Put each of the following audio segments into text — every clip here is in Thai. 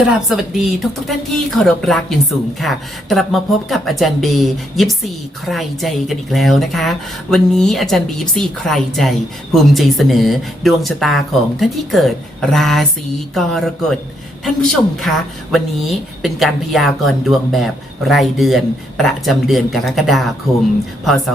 กราบสวัสดีทุกทุกท่านที่เคารพรักอย่างสูงค่ะ กลับมาพบกับอาจารย์เบย์ยิปซีใครใจกันอีกแล้วนะคะ วันนี้อาจารย์เบย์ยิปซีใครใจ ภูมิใจเสนอ ดวงชะตาของท่านที่เกิดราศีกรกฎท่านผู้ชมคะ วันนี้เป็นการพยากรณ์ดวงแบบรายเดือน ประจำเดือนกรกฎาคม พศ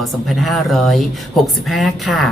2565 ค่ะ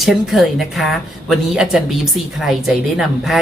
เช่นเคยนะคะ วันนี้อาจารย์บีฟซีใครใจได้นำไพ่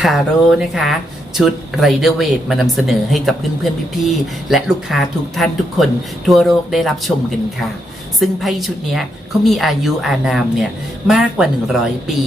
ทาโร่นะคะ ชุดไรเดอร์เวทมานำเสนอให้กับเพื่อนๆพี่ๆและลูกค้าทุกท่านทุกคนทั่วโลกได้รับชมกันค่ะ ซึ่งไพ่ชุดนี้เขามีอายุอานามเนี่ยมากกว่า 100 ปี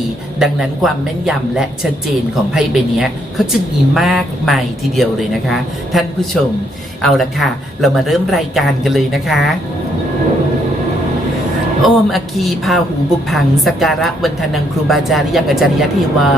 ดังนั้นความแม่นยำและชัดเจนของไพ่ใบนี้เขาจึงมีมากมายทีเดียวเลยนะคะ ท่านผู้ชม เอาละค่ะ เรามาเริ่มรายการกันเลยนะคะ โอมอคีพาหูบุพังสกการะวันทนังครูบาจารย์ยังอาจาริยเทวา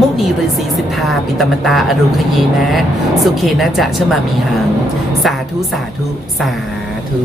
มุนีฤาษีสิทธา ปิตมตาอรุคเยนะ สุเคนะจะชมามีหัง สาธุสาธุสาธุ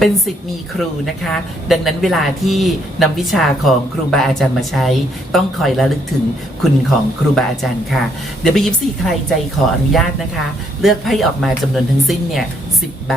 เป็นสิทธิ์มีครูนะคะ ดังนั้นเวลาที่นำวิชาของครูบาอาจารย์มาใช้ ต้องคอยระลึกถึงคุณของครูบาอาจารย์ค่ะ เดี๋ยวไปยิบสี่ใครใจขออนุญาตนะคะ เลือกไพ่ออกมาจำนวนทั้งสิ้นเนี่ยสิบใบ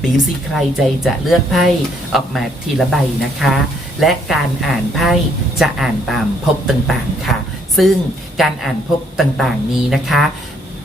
ปยิบสี่ใครใจจะเลือกไพ่ออกมาทีละใบนะคะ และการอ่านไพ่จะอ่านตามภพต่างๆค่ะ ซึ่งการอ่านภพต่างๆนี้นะคะ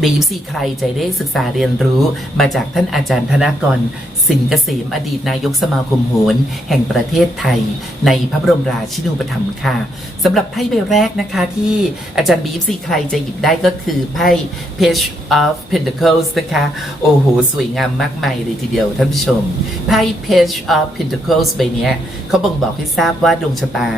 เบยิปซีใครใจได้ศึกษาเรียนรู้มาจากท่านอาจารย์ธนกร สินเกษมอดีตนายกสมาคมโหรแห่งประเทศไทย ในพระบรมราชินูปถัมภ์ค่ะสำหรับไพ่ใบแรกนะคะที่อาจารย์บีฟซีใครจะหยิบได้ก็คือไพ่ Page of Pentacles นะคะโอ้โหสวยงามมากมายเลยทีเดียวท่านผู้ชมไพ่ Page of Pentacles ใบเนี้ยเขาบ่งบอกให้ทราบว่าดวงชะตา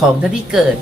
ของท่านที่เกิด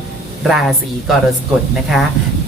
ราศีกรกฎนะคะ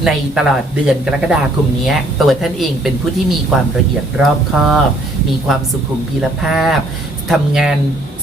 ในตลอดเดือนกรกฎาคมนี้ตัวท่านเองเป็นผู้ที่มีความละเอียดรอบคอบ มีความสุขุมพีรภาพทำงาน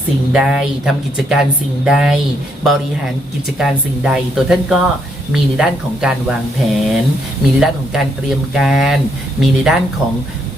สิ่งใดทำกิจการสิ่งใด บริหารกิจการสิ่งใด ตัวท่านก็มีในด้านของการวางแผน มีในด้านของการเตรียมการ มีในด้านของ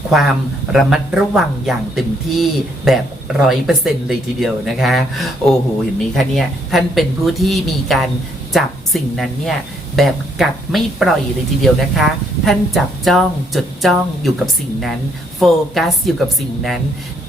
ความระมัดระวังอย่างเต็มที่แบบร้อยเปอร์เซ็นต์เลยทีเดียวนะคะ โอ้โห เห็นไหมคะเนี่ย ท่านเป็นผู้ที่มีการ จับสิ่งนั้นเนี่ยแบบกัดไม่ปล่อยเลยทีเดียวนะคะ ท่านจับจ้องจดจ้องอยู่กับสิ่งนั้น โฟกัสอยู่กับสิ่งนั้น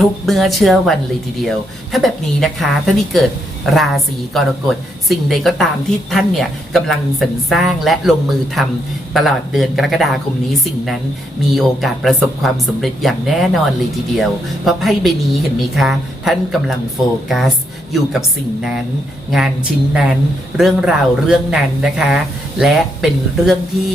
ทุกเมื่อเชื่อวันเลยทีเดียว ถ้าแบบนี้นะคะท่านที่เกิดราศีกรกฎสิ่งใดก็ตามที่ท่านเนี่ยกำลังสรรสร้างและลงมือทำตลอดเดือนกรกฎาคมนี้สิ่งนั้นมีโอกาสประสบความสำเร็จอย่างแน่นอนเลยทีเดียว เพราะไพ่ใบนี้เห็นไหมคะ ท่านกำลังโฟกัส อยู่กับสิ่งนั้น งานชิ้นนั้น เรื่องราวเรื่องนั้นนะคะ และเป็นเรื่องที่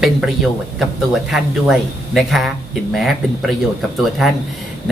เป็นประโยชน์กับตัวท่านด้วยนะคะ เห็นไหมเป็นประโยชน์กับตัวท่าน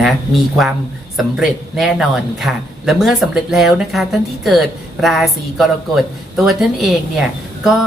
นะมีความสำเร็จแน่นอนค่ะ และเมื่อสำเร็จแล้วนะคะ ท่านที่เกิดราศีกรกฎตัวท่านเองเนี่ยก็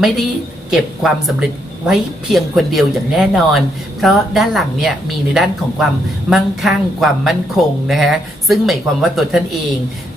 ไม่ได้เก็บความสำเร็จ ไว้เพียงคนเดียวอย่างแน่นอน เพราะด้านหลังเนี่ยมีในด้านของความมั่งคั่งความมั่นคงนะฮะซึ่งหมายความว่าตัวท่านเอง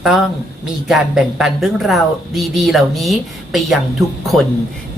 ต้องมีการแบ่งปันเรื่องราวดี ๆ เหล่านี้ไปยังทุกคน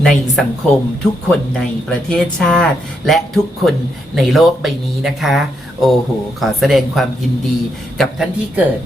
ในสังคม ทุกคนในประเทศชาติ และทุกคนในโลกใบนี้นะคะ โอ้โห ขอแสดงความยินดีกับท่านที่เกิด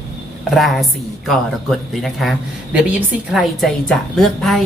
ราศีกรกฎเลยนะคะ เดี๋ยวไปยิ้มซิใครใจจะเลือกไพ่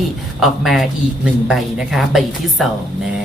ออกมาอีกหนึ่งใบนะคะ ใบที่สองนะ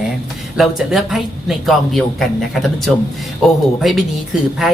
เราจะเลือกไพ่ในกองเดียวกันนะคะท่านผู้ชม โอ้โหไพ่ใบนี้คือไพ่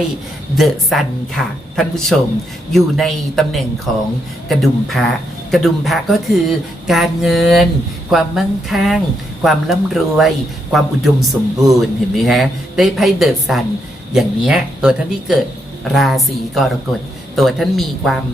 เดอะซันค่ะ ท่านผู้ชม อยู่ในตำแหน่งของกระดุมพระกระดุมพระก็คือการเงิน ความมั่งคั่ง ความร่ำรวย ความอุดมสมบูรณ์เห็นไหมฮะได้ไพ่เดอะซันอย่างเนี้ยตัวท่านที่เกิดราศีกรกฎ ตัวท่านมีความ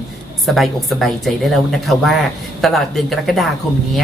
สบายอกสบายใจได้แล้วนะคะว่า ตลอดเดือนกรกฎาคมนี้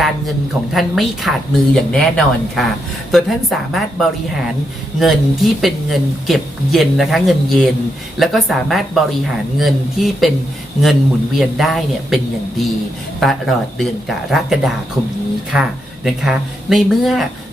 การเงินของท่านไม่ขาดมืออย่างแน่นอนค่ะ ตัวท่านสามารถบริหารเงินที่เป็นเงินเก็บเย็นนะคะ เงินเย็น แล้วก็สามารถบริหารเงินที่เป็นเงินหมุนเวียนได้เนี่ยเป็นอย่างดี ตลอดเดือนกรกฎาคมนี้ค่ะ นะคะ ในเมื่อ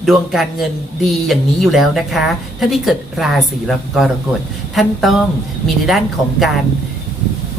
ดวงการเงินดีอย่างนี้อยู่แล้วนะคะ ท่านที่เกิดราศีกรกฎท่านต้องมีในด้านของการ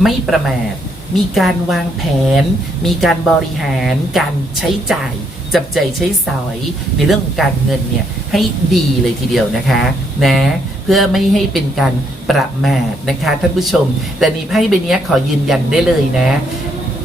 ไม่ประมาทมีการวางแผน มีการบริหารการใช้จ่ายจับใจใช้สอย ในเรื่องของการเงินเนี่ยให้ดีเลยทีเดียวนะคะนะเพื่อไม่ให้เป็นการประมาทนะคะท่านผู้ชม แต่ในไพ่ใบนี้ขอยืนยันได้เลยนะ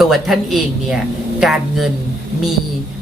ตัวท่านเองเนี่ยการเงินมี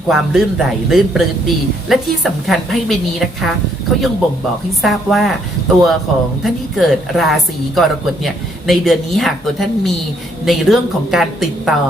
ความลื่นไหลลื่นปลื้นดี และที่สำคัญไพ่ใบนี้นะคะเขายังบ่งบอกให้ทราบว่า ตัวของท่านที่เกิดราศีกรกฎเนี่ยในเดือนนี้หากตัวท่านมีในเรื่องของการติดต่อ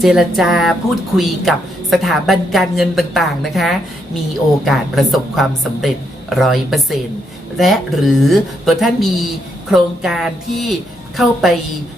เจรจาพูดคุยกับสถาบันการเงินต่างๆนะคะ มีโอกาสประสบความสำเร็จร้อยเปอร์เซ็นต์และหรือตัวท่านมีโครงการที่ เข้าไป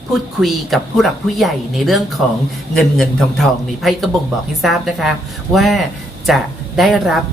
พูดคุยกับผู้หลักผู้ใหญ่ในเรื่องของเงินเงินทองทองในไพ่ก็บ่งบอกให้ทราบนะคะ ว่าจะได้รับ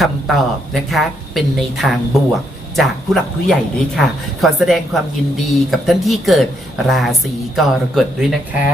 คำตอบนะคะเป็นในทางบวกจากผู้หลักผู้ใหญ่ด้วยค่ะ ขอแสดงความยินดีกับท่านที่เกิดราศีกรกฎด้วยนะคะ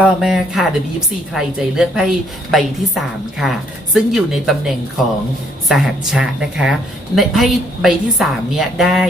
ต่อมาค่ะ W24 ใครใจเลือกไพ่ใบที่ 3 ค่ะ ซึ่งอยู่ในตำแหน่งของสหัชชะนะคะ ในไพ่ใบที่ 3 เนี่ยได้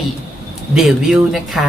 เดวิลนะคะ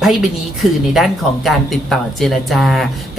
ไพ่ใบนี้คือในด้านของการติดต่อเจรจา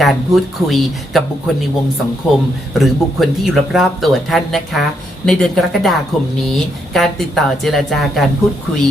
การพูดคุยกับบุคคลในวงสังคม หรือบุคคลที่อยู่รอบๆตัวท่านนะคะ ในเดือนกรกฎาคมนี้ การติดต่อเจรจาการพูดคุย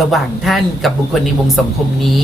ระหว่างท่านกับบุคคลในวงสังคมนี้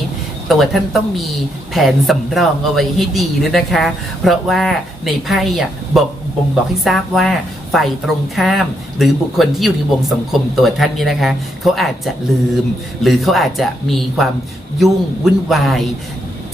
ตัวท่านต้องมีแผนสำรองเอาไว้ให้ดีด้วยนะคะ เพราะว่าในไพ่อะบอกบ่งบอกให้ทราบว่าฝ่ายตรงข้าม หรือบุคคลที่อยู่ในวงสังคมตัวท่านนี่นะคะ เขาอาจจะลืม หรือเขาอาจจะมีความยุ่งวุ่นวาย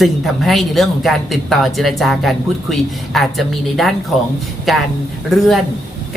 จึงทำให้ในเรื่องของการติดต่อเจรจาการพูดคุย อาจจะมีในด้านของการเลื่อน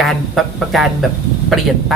การประประการแบบเปลี่ยนไป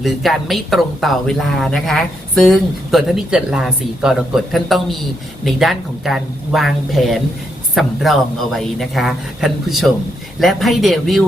หรือการไม่ตรงต่อเวลานะคะ ซึ่งตัวท่านที่เกิดราศีกรกฎท่านต้องมีในด้านของการวางแผนสำรองเอาไว้นะคะ ท่านผู้ชม และไพ่เดวิล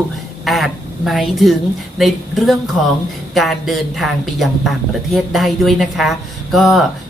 อาจหมายถึงในเรื่องของการเดินทางไปยังต่างประเทศได้ด้วยนะคะ ก็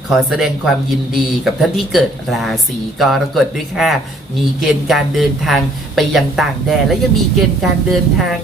ขอแสดงความยินดีกับท่านที่เกิดราศีกรกฎด้วยค่ะ มีเกณฑ์การเดินทางไปยังต่างแดนและยังมีเกณฑ์การเดินทาง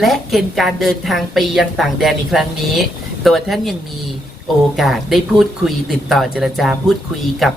และเกณฑ์การเดินทางไปยังต่างแดนในครั้งนี้ ตัวท่านยังมีโอกาสได้พูดคุยติดต่อเจรจาพูดคุยกับ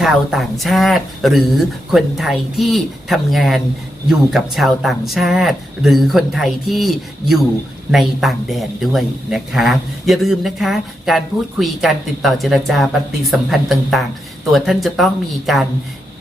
ชาวต่างชาติ หรือคนไทยที่ทำงานอยู่กับชาวต่างชาติ หรือคนไทยที่อยู่ในต่างแดนด้วยนะคะ อย่าลืมนะคะ การพูดคุยการติดต่อเจรจาปฏิสัมพันธ์ต่างๆ ตัวท่านจะต้องมีการ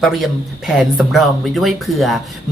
เตรียมแผนสำรองไว้ด้วยเผื่อ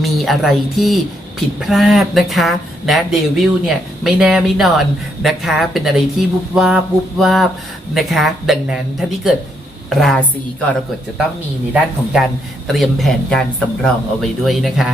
มีอะไรที่ ผิดพลาดนะคะนะเดวิลเนี่ยไม่แน่ไม่นอนนะคะ เป็นอะไรที่วุบวาบวุบวาบนะคะ ดังนั้นท่านที่เกิดราศีกรกฎจะต้องมีในด้านของการเตรียมแผนการสำรองเอาไว้ด้วยนะคะ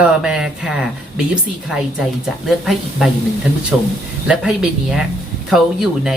ต่อมาค่ะบีฟซีใครใจจะเลือกไพ่อีกใบหนึ่งท่านผู้ชม และไพ่ใบนี้เขาอยู่ใน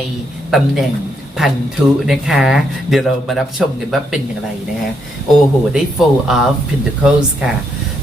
ตำแหน่งพันธุนะคะ เดี๋ยวเรามารับชมกันว่าเป็นอย่างไรนะฮะโอ้โห ได้ Four of Pentacles ค่ะ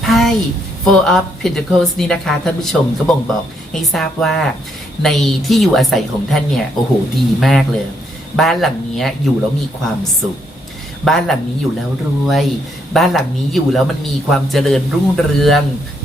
ไพ่ Four of Pentacles นี่นะคะ ท่านผู้ชมก็บ่งบอกให้ทราบว่า ในที่อยู่อาศัยของท่านเนี่ย โอ้โห ดีมากเลย บ้านหลังนี้อยู่แล้วมีความสุข บ้านหลังนี้อยู่แล้วรวย บ้านหลังนี้อยู่แล้วมันมีความเจริญรุ่งเรือง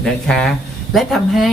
นะคะ และทำให้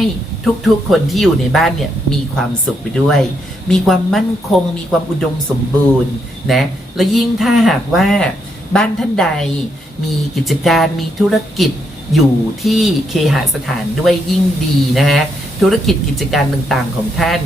ทุกๆ คนที่อยู่ในบ้านเนี่ยมีความสุขไปด้วย มีความมั่นคง มีความอุดมสมบูรณ์นะ และยิ่งถ้าหากว่าบ้านท่านใดมีกิจการมีธุรกิจ อยู่ที่เคหสถานด้วยยิ่งดีนะฮะธุรกิจกิจการต่างๆของท่าน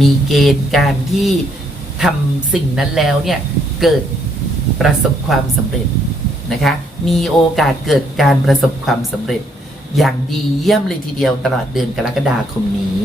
มีเกณฑ์การที่ทำสิ่งนั้นแล้วเนี่ยเกิดประสบความสำเร็จนะคะมีโอกาสเกิดการประสบความสำเร็จ อย่างดีเยี่ยมเลยทีเดียวตลอดเดือนกรกฎาคมนี้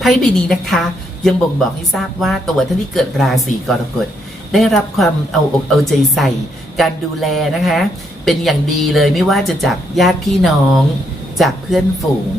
ไพ่ใบนี้นะคะ ยังบ่งบอกให้ทราบว่าตัวท่านที่เกิดราศีกรกฎ ได้รับความเอาอกเอาใจใส่ การดูแลนะคะ เป็นอย่างดีเลยไม่ว่าจะจากญาติพี่น้อง จากเพื่อนฝูง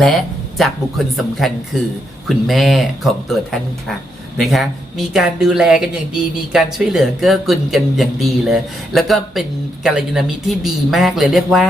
และจากบุคคลสำคัญคือคุณแม่ของตัวท่านค่ะนะคะมีการดูแลกันอย่างดี มีการช่วยเหลือเกื้อกูลกันอย่างดีเลย แล้วก็เป็นกัลยาณมิตรที่ดีมากเลย เรียกว่า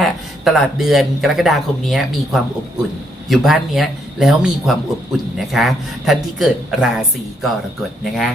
ตลอดเดือนกรกฎาคมนี้มีความอบอุ่น อยู่บ้านเนี้ยแล้วมีความอบอุ่นนะคะ ท่านที่เกิดราศีกรกฎนะคะ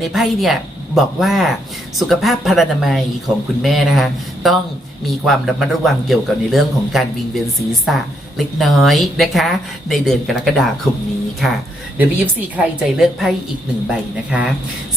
ในไพ่เนี่ยบอกว่าสุขภาพพลานามัยของคุณแม่นะคะต้องมีความระมัดระวังเกี่ยวกับในเรื่องของการวิงเวียนศีรษะเล็กน้อยนะคะ ในเดือนกรกฎาคมนี้ค่ะเดี๋ยวพี่ยิปซีใครใจเลือกไพ่อีกหนึ่งใบนะคะ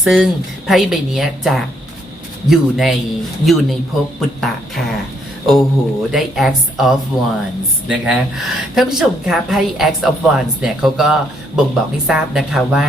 ซึ่งไพ่ใบนี้จะอยู่ในอยู่ในภพปุตตะค่ะ โอ้โห ได้ X of Wands นะคะท่านผู้ชมคะไพ่ X of Wands เนี่ยเขาก็บ่งบอกให้ทราบนะคะว่า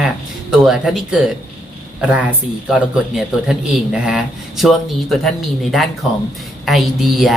ตัวท่านที่เกิด ราศีกรกฎเนี่ยตัวท่านเองนะคะช่วงนี้ตัวท่านมีในด้านของไอเดีย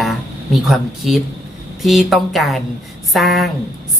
มีความคิดที่ต้องการสร้าง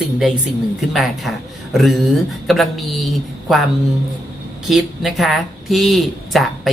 สิ่งใดสิ่งหนึ่งขึ้นมาค่ะ หรือกำลังมีความคิดนะคะที่จะไป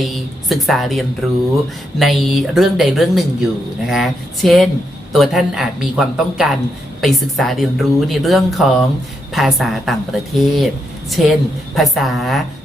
ศึกษาเรียนรู้ในเรื่องใดเรื่องหนึ่งอยู่นะคะเช่น ตัวท่านอาจมีความต้องการไปศึกษาเรียนรู้ในเรื่องของภาษาต่างประเทศ เช่น ภาษา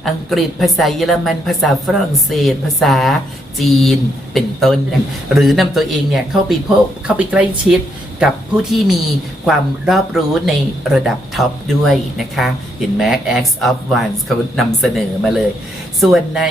อังกฤษ ภาษาเยอรมัน ภาษาฝรั่งเศส ภาษาจีน เป็นต้น หรือนำตัวเองเนี่ยเข้าไปพบเข้าไปใกล้ชิด กับผู้ที่มีความรอบรู้ในระดับท็อปด้วยนะคะ เห็นไหม X of Wands เขานำเสนอมาเลย ส่วนใน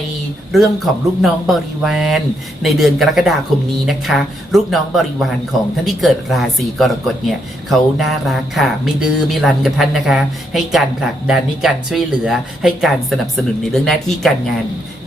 เรื่องของลูกน้องบริวารในเดือนกรกฎาคมนี้นะคะ ลูกน้องบริวารของท่านที่เกิดราศีกรกฎเนี่ยเขาน่ารักค่ะ ไม่ดื้อไม่รันกับท่านนะคะ ให้การผลักดันให้การช่วยเหลือ ให้การสนับสนุนในเรื่องหน้าที่การงาน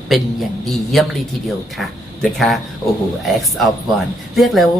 เป็นอย่างดีเยี่ยมเลยทีเดียวค่ะ นะคะโอ้โห X of One เรียกแล้ว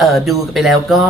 เออดูไปแล้วก็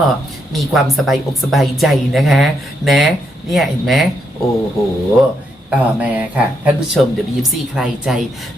มีความสบายอกสบายใจนะคะนะเนี่ยเห็นไหมโอ้โหต่อมาค่ะท่านผู้ชมเดี๋ยวบีซีใครใจ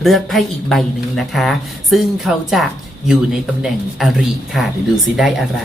เลือกไพ่อีกใบหนึ่งนะคะ ซึ่งเขาจะอยู่ในตำแหน่งอริค่ะ เดี๋ยวดูซิได้อะไร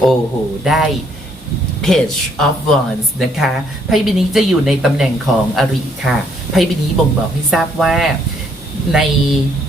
โอ้โห ได้ Page of Wands นะคะ ไพ่ใบนี้จะอยู่ในตำแหน่งของอริค่ะ ไพ่ใบนี้บ่งบอกให้ทราบว่า ใน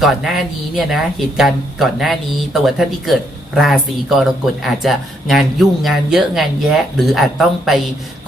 ก่อนหน้านี้เนี่ยนะเหตุการณ์ก่อนหน้านี้ตัวท่านที่เกิดราศีกรกฎอาจจะงานยุ่งงานเยอะงานแยะ หรืออาจต้องไป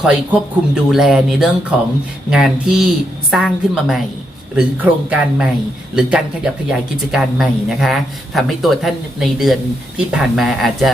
คอยควบคุมดูแลในเรื่องของงานที่สร้างขึ้นมาใหม่ หรือโครงการใหม่ หรือการขยับขยายกิจการใหม่นะคะทำให้ตัวท่านในเดือนที่ผ่านมาอาจจะ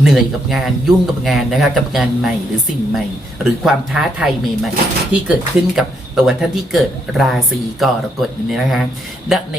เหนื่อยกับงานยุ่งกับงานนะคะกับงานใหม่หรือสิ่งใหม่ หรือความท้าทายใหม่ ๆ ที่เกิดขึ้นกับตัวท่านที่เกิดราศีกรกฎนี่นะคะและใน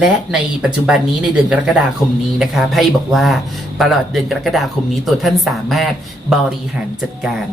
และในปัจจุบันนี้ในเดือนกรกฎาคมนี้นะคะไพ่บอกว่าตลอดเดือนกรกฎาคมนี้ตัวท่านสามารถบริหารจัดการ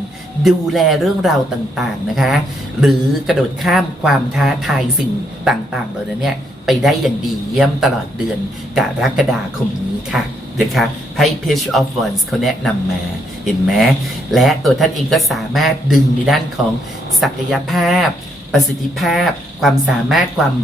ดูแลเรื่องราวต่างๆนะคะ หรือกระโดดข้ามความท้าทายสิ่งต่างๆเหล่านั้นเนี่ยไปได้อย่างดีเยี่ยมตลอดเดือนกรกฎาคมนี้ค่ะ นะคะไพ่ Page of Wands เขาแนะนำมาเห็นไหมและตัวท่านเองก็สามารถดึงในด้านของศักยภาพ ประสิทธิภาพ ความสามารถความ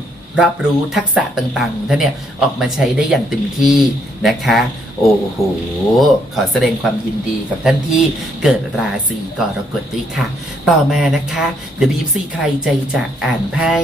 รอบรู้ทักษะต่างๆของท่านเนี่ยออกมาใช้ได้อย่างเต็มที่นะคะ โอ้โห ขอแสดงความยินดีกับท่านที่เกิดราศีกรกฎด้วยค่ะ ต่อมานะคะเดี๋ยวบีซีใครใจจะอ่านไพ่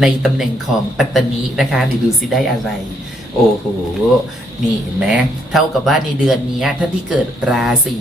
ในตำแหน่งของปัตตานีนะคะเดี๋ยวดูสิได้อะไร โอ้โห นี่เห็นไหมเท่ากับว่าในเดือนนี้ท่านที่เกิดราศี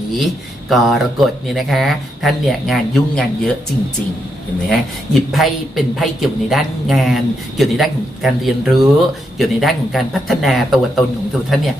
กรกฎเนี่ยนะคะ ท่านเนี่ยงานยุ่งงานเยอะจริง ๆ เห็นไหมฮะหยิบไพ่เป็นไพ่เกี่ยวในด้านงาน เกี่ยวในด้านของการเรียนรู้ เกี่ยวในด้านของการพัฒนาตัวตนของตัวท่านเนี่ย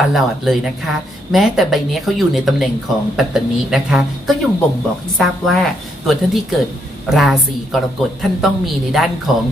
ตลอดเลยนะคะ แม้แต่ใบนี้เขาอยู่ในตำแหน่งของปัตตานีนะคะ ก็ยังบ่งบอกให้ทราบว่าตัวท่านที่เกิดราศีกรกฎท่านต้องมีในด้านของ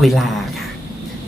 เวลาค่ะ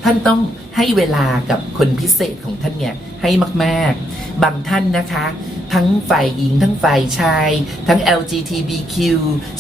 ท่านต้อง ให้เวลากับคนพิเศษของท่านเนี่ยให้มากๆ บางท่านนะคะ ทั้งฝ่ายหญิง ทั้งฝ่ายชาย ทั้ง LGBTQ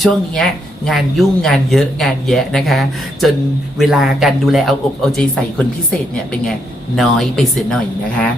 ช่วงนี้งานยุ่งงานเยอะงานแยะนะคะ จนเวลาการดูแลเอาอกเอาใจใส่คนพิเศษเนี่ยเป็นไงน้อยไปเสียหน่อยนะคะ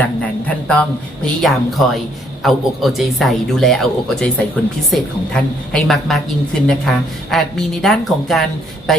ดังนั้นท่านต้องพยายามคอยเอาอกเอาใจใส่ดูแลเอาอกเอาใจใส่คนพิเศษของท่านให้มากๆยิ่งขึ้นนะคะ อาจมีในด้านของการไป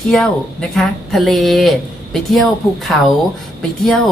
เที่ยวนะคะ ทะเล ไปเที่ยวภูเขาไปเที่ยว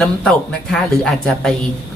น้ำตกนะคะ หรืออาจจะไป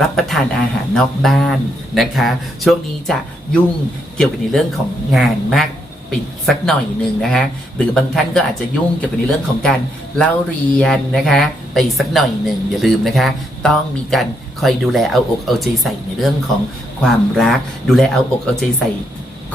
รับประทานอาหารนอกบ้านนะคะ ช่วงนี้จะยุ่งเกี่ยวกับในเรื่องของงานมากปิดสักหน่อยหนึ่งนะคะ หรือบางท่านก็อาจจะยุ่งเกี่ยวกับในเรื่องของการเล่าเรียนนะคะ ไปสักหน่อยหนึ่งอย่าลืมนะคะ ต้องมีการคอยดูแลเอาอกเอาใจใส่ในเรื่องของความรัก ดูแลเอาอกเอาใจใส่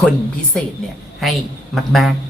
คนพิเศษเนี่ยให้มาก ๆ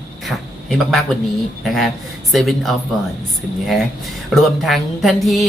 ให้มากๆวันนี้นะคะ Seven of Wands เห็นไหมฮะรวมทั้งท่านที่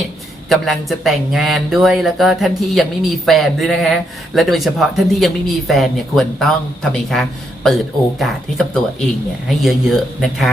กำลังจะแต่งงานด้วยแล้วก็ท่านที่ยังไม่มีแฟนด้วยนะคะและโดยเฉพาะท่านที่ยังไม่มีแฟนเนี่ยควรต้องทำไมคะ เปิดโอกาสให้กับตัวเองเนี่ยให้เยอะๆนะคะ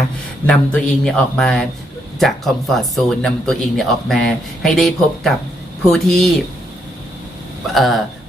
นำตัวเองเนี่ยออกมาจากคอมฟอร์ทโซนนำตัวเองเนี่ยออกมาให้ได้พบกับผู้ที่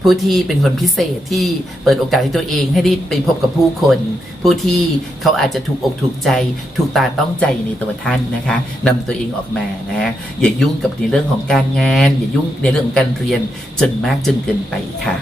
ผู้ที่เป็นคนพิเศษที่เปิดโอกาสให้ตัวเองให้ได้ไปพบกับผู้คน ผู้ที่เขาอาจจะถูกอกถูกใจ ถูกตาต้องใจในตัวท่านนะคะนำตัวเองออกมานะฮะอย่ายุ่งกับในเรื่องของการงาน อย่ายุ่งในเรื่องของการเรียนจนมากจนเกินไปค่ะ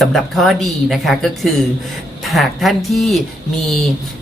สำหรับข้อดีนะคะก็คือ หากท่านที่มี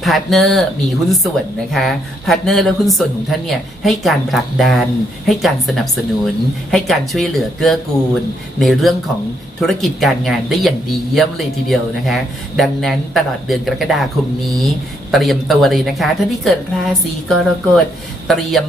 พาร์ทเนอร์มีหุ้นส่วนนะคะพาร์ทเนอร์และหุ้นส่วนของท่านเนี่ยให้การผลักดัน ให้การสนับสนุน ให้การช่วยเหลือเกื้อกูล ในเรื่องของธุรกิจการงานได้อย่างดีเยี่ยมเลยทีเดียวนะคะ ดังนั้นตลอดเดือนกรกฎาคมนี้ เตรียมตัวเลยนะคะท่านที่เกิดราศีกรกฎเตรียม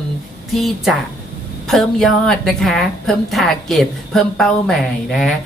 ที่จะ เพิ่มยอดนะคะ เพิ่มทาร์เก็ตเพิ่มเป้าหมายนะ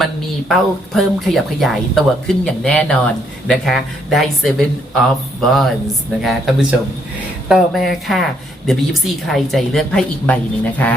มันมีเป้าเพิ่มขยับขยายตัวขึ้นอย่างแน่นอนนะคะ ได้ seven of wands นะคะท่านผู้ชม ต่อมาค่ะ เดี๋ยวไปยิปซีใครใจเลือกไพ่อีกใบหนึ่งนะคะ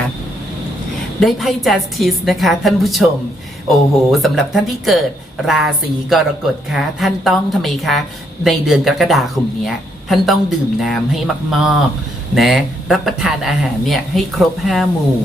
ได้ไพ่ justice นะคะท่านผู้ชมโอ้โหสำหรับท่านที่เกิดราศีกรกฎคะท่านต้องทำไมคะ ในเดือนกรกฎาคมเนี้ย ท่านต้องดื่มน้ำให้มากๆนะรับประทานอาหารเนี่ยให้ครบ5หมู่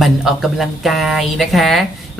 มันออกกำลังกายนะคะ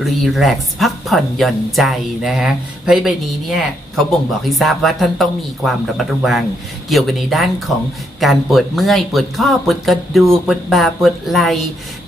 รีแลกซ์พักผ่อนหย่อนใจนะฮะไพ่ใบนี้เนี่ยเขาบ่งบอกให้ทราบว่าท่านต้องมีความระมัดระวัง เกี่ยวกับในด้านของการปวดเมื่อย ปวดข้อปวดกระดูกปวดบ่าปวดไหล่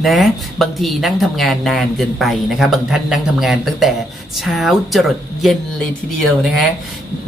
นะบางทีนั่งทำงานนานเกินไปนะคะบางท่านนั่งทำงานตั้งแต่เช้าจรดเย็นเลยทีเดียวนะคะ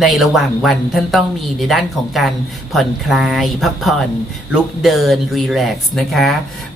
ในระหว่างวันท่านต้องมีในด้านของการผ่อนคลาย พักผ่อนลุกเดินรีแลกซ์นะคะ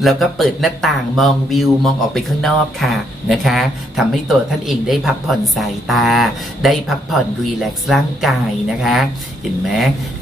แล้วก็เปิดหน้าต่างมองวิวมองออกไปข้างนอกค่ะนะคะทำให้ตัวท่านเองได้พักผ่อนสายตา ได้พักผ่อนรีแลกซ์ร่างกายนะคะ เห็นไหม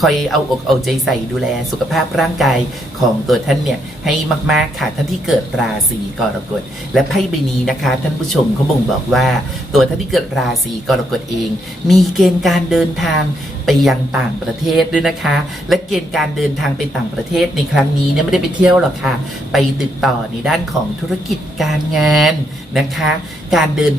คอยเอาอกเอาใจใส่ดูแลสุขภาพร่างกายของตัวท่านเนี่ยให้มากๆค่ะท่านที่เกิดราศีกรกฎและไพ่ใบนี้นะคะ ท่านผู้ชมเขาบ่งบอกว่า ตัวท่านที่เกิดราศีกรกฎเอง มีเกณฑ์การเดินทางไปยังต่างประเทศด้วยนะคะ และเกณฑ์การเดินทางไปต่างประเทศในครั้งนี้เนี่ยไม่ได้ไปเที่ยวหรอกค่ะ ไปติดต่อในด้านของธุรกิจการงานนะคะ การเดิน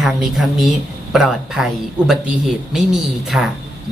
ทางในครั้งนี้ปลอดภัยอุบัติเหตุไม่มีค่ะ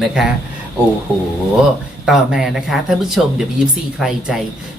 นะคะ โอ้โห ต่อมานะคะท่านผู้ชมเดี๋ยวยิปซีใครใจ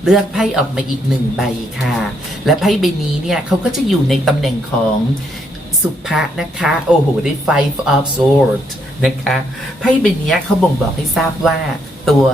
เลือกไพ่ออกมาอีกหนึ่งใบค่ะ และไพ่ใบนี้เนี่ยเขาก็จะอยู่ในตำแหน่งของ สุภะนะคะ โอ้โห ได้ five of swords นะคะไพ่ใบนี้เขาบ่งบอกให้ทราบว่าตัว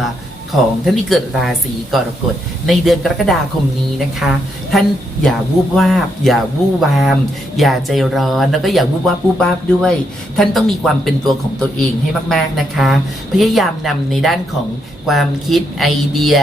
ของท่านที่เกิดราศีกรกฎในเดือนกรกฎาคมนี้นะคะ ท่านอย่าวูบวาบ อย่าวู่วาม อย่าใจร้อนแล้วก็อย่าวูบวาบวูบวาบด้วย ท่านต้องมีความเป็นตัวของตัวเองให้มากๆนะคะ พยายามนำในด้านของความคิดไอเดีย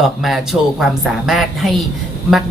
ออกมาโชว์ความสามารถให้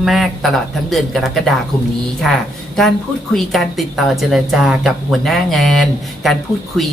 มาก ๆ ตลอดทั้งเดือนกรกฎาคมนี้ค่ะ การพูดคุยการติดต่อเจรจากับหัวหน้างาน การพูดคุย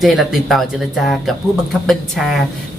เจรติดต่อเจรจากับผู้บังคับบัญชา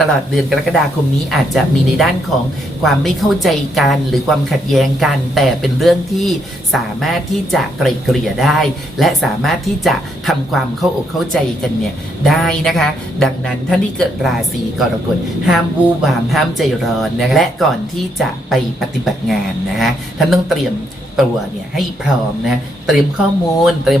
ตลอดเดือนกรกฎาคมนี้อาจจะมีในด้านของความไม่เข้าใจกัน หรือความขัดแย้งกัน แต่เป็นเรื่องที่สามารถที่จะไกลเกลี่ยได้ และสามารถที่จะทำความเข้าอกเข้าใจกันเนี่ยได้นะคะ ดังนั้นท่านที่เกิดราศีกรกฎห้ามวู่วามห้ามใจร้อนนะคะและก่อนที่จะไปปฏิบัติงานนะฮะท่านต้องเตรียม ตัวเนี่ยให้พร้อมนะเตรียมข้อมูล เตรีย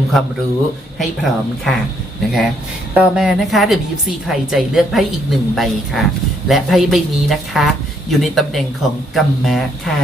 มความรู้ให้พร้อมค่ะนะคะ ต่อมานะคะเดี๋ยวมีซีใครใจเลือกไพ่อีกหนึ่งใบค่ะ และไพ่ใบนี้นะคะ อยู่ในตำแหน่งของกัมมะค่ะ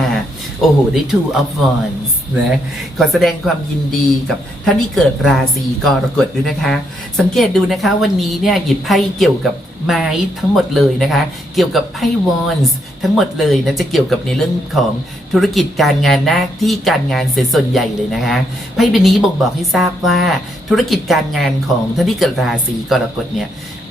โอ้โห ได้ two of wands นะขอแสดงความยินดีกับท่านที่เกิดราศีกรกฎด้วยนะคะ สังเกตดูนะคะวันนี้เนี่ยหยิบไพ่เกี่ยวกับไม้ทั้งหมดเลยนะคะ เกี่ยวกับไพ่วอนส์ ทั้งหมดเลยนะจะเกี่ยวกับในเรื่องของธุรกิจการงานหน้าที่การงานเสียส่วนใหญ่เลยนะคะไพ่ใบนี้บ่งบอกให้ทราบว่าธุรกิจการงานของท่านที่เกิดราศีกรกฎเนี่ย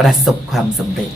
ประสบความสำเร็จ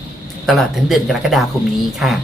ตลอดทั้งเดือนกรกฎาคมนี้ค่ะ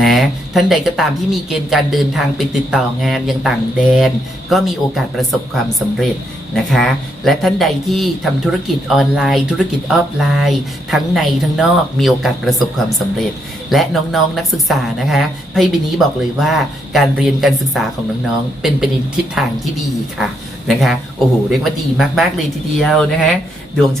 นะท่านใดก็ตามที่มีเกณฑ์การเดินทางไปติดต่องานยังต่างแดน ก็มีโอกาสประสบความสำเร็จนะคะ และท่านใดที่ทำธุรกิจออนไลน์ ธุรกิจออฟไลน์ ทั้งในทั้งนอกมีโอกาสประสบความสำเร็จ และน้องๆนนักศึกษานะคะไพ่ใบนี้บอกเลยว่าการเรียนการศึกษาของน้องๆเป็นไปในทิศทางที่ดีค่ะนะคะโอ้โหเรียกว่าดีมากๆเลยทีเดียวนะคะดวงช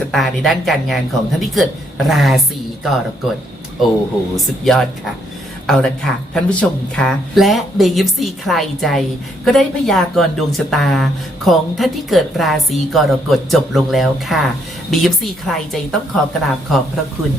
ะตาในด้านการงานของท่านที่เกิดราศีกรกฎ โอ้โห สุดยอดค่ะ เอาละค่ะ ท่านผู้ชมคะและเบยิปซีใครใจ ก็ได้พยากรณ์ดวงชะตา ของท่านที่เกิดราศีกรกฎจบลงแล้วค่ะเบยิปซีใครใจต้องขอกราบขอบพระคุณ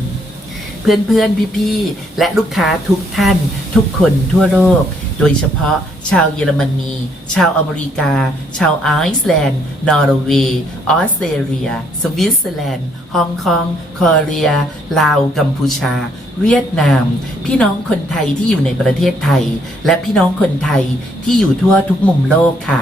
เพื่อนเพื่อนพี่พี่ๆ และลูกค้าทุกท่าน ทุกคนทั่วโลกโดยเฉพาะชาวเยอรมนี ชาวอเมริกา ชาวไอซ์แลนด์ นอร์เวย์ ออสเตรเลีย สวิตเซอร์แลนด์ ฮ่องกง คอเรีย ลาว กัมพูชา เวียดนาม พี่น้องคนไทยที่อยู่ในประเทศไทย และพี่น้องคนไทยที่อยู่ทั่วทุกมุมโลกค่ะ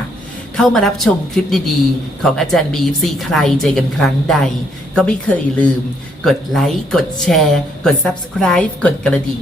เข้ามารับชมคลิปดีๆ ของอาจารย์บีฟซีใครใจกันครั้งใด ก็ไม่เคยลืม กดไลค์กดแชร์ กด Subscribe กดกระดิ่ง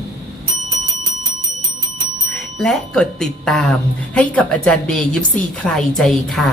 และกดติดตามให้กับอาจารย์เบยิปซีใครใจค่ะ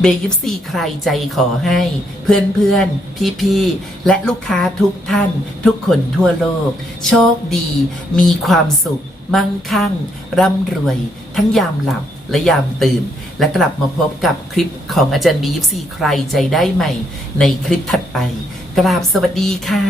เบยิปซีใครใจขอให้ เพื่อนเพื่อนพี่พี่ๆและลูกค้าทุกท่านทุกคนทั่วโลก โชคดี มีความสุข มั่งคั่ง ร่ำรวย ทั้งยามหลับและยามตื่น และกลับมาพบกับคลิปของอาจารย์บียิปซีใครใจได้ใหม่ ในคลิปถัดไป กราบสวัสดีค่ะ